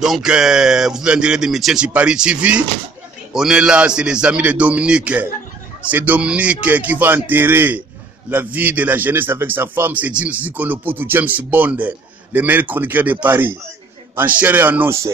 Donc, euh, vous êtes en direct de métiers sur Paris TV. On est là, c'est les amis de Dominique. C'est Dominique qui va enterrer la vie de la jeunesse avec sa femme. C'est Jim Sikonoputu, James Bond, le meilleur chroniqueur de Paris. En chair et en os.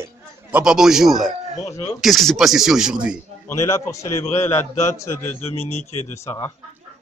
Papa, bonjour. Bonjour. Qu'est-ce qui se passe ici aujourd'hui? On est là pour célébrer la date de Dominique et de Sarah.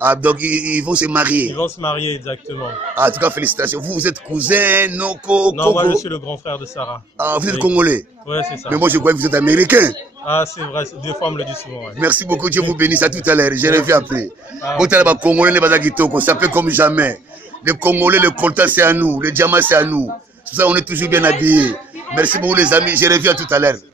Ah, donc ils, ils vont se marier. Ils vont se marier exactement. Ah, en tout cas, félicitations. Vous, vous êtes cousin, Noko, Non, moi je suis le grand frère de Sarah. Ah, vous êtes congolais. Ouais, c'est ça. Mais moi, je crois que vous êtes américain. Ah, c'est vrai, des fois on me le dit souvent. ouais. Merci beaucoup, Dieu vous bénisse. À tout à l'heure. Je reviens après. Ah. Botala ba Congolais toko, ça fait comme jamais. Les Congolais, le coltan c'est à nous, le diamant c'est à nous. C'est pour ça on est toujours bien habillés. Merci beaucoup les amis, je reviens tout à l'heure.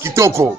Kitoko.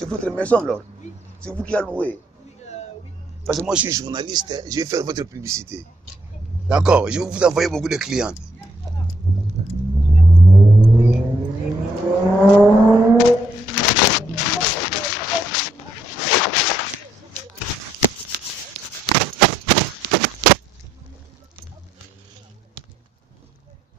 C'est votre maison alors C'est vous qui a loué Parce que moi je suis journaliste, hein, je vais faire votre publicité. D'accord Je vais vous envoyer beaucoup de clients.